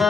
I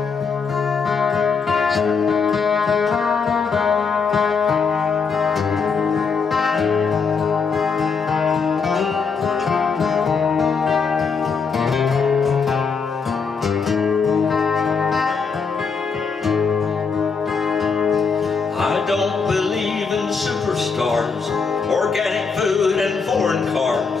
don't believe in superstars, organic food and foreign cars.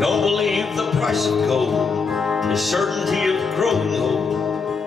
Don't believe the price of gold is certainty of growing old.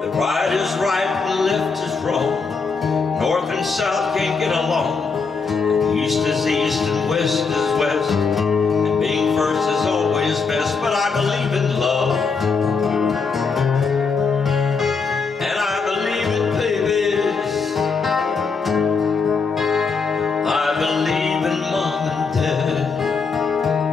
The right is right and left is wrong. North and south can't get along. And east is east and west is west.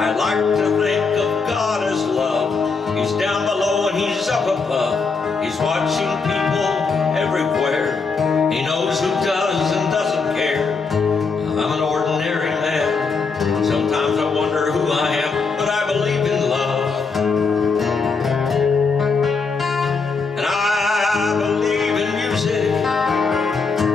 I like to think of God as love. He's down below and he's up above. He's watching people everywhere. He knows who does and doesn't care. I'm an ordinary man. Sometimes I wonder who I am,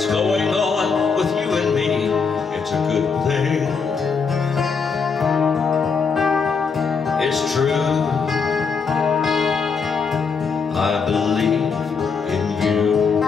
what's going on with you and me. It's a good thing. It's true. I believe in you.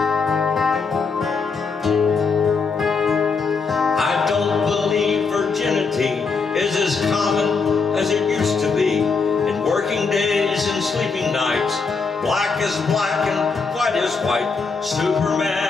I don't believe virginity is as common as it used to be. In working days and sleeping nights, black is black and white is white. Superman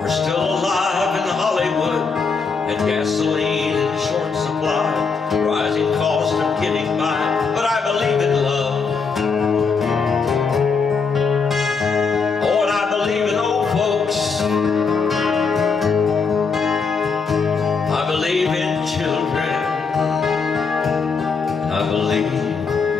are still alive in Hollywood and gasoline in short supply, rising cost of getting by. But I believe in love. Oh, and I believe in old folks. I believe in children. I believe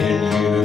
in you.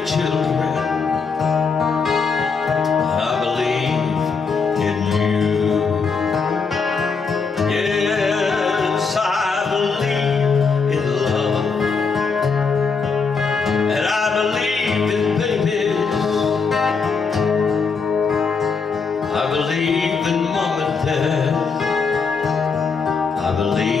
believe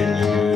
in you.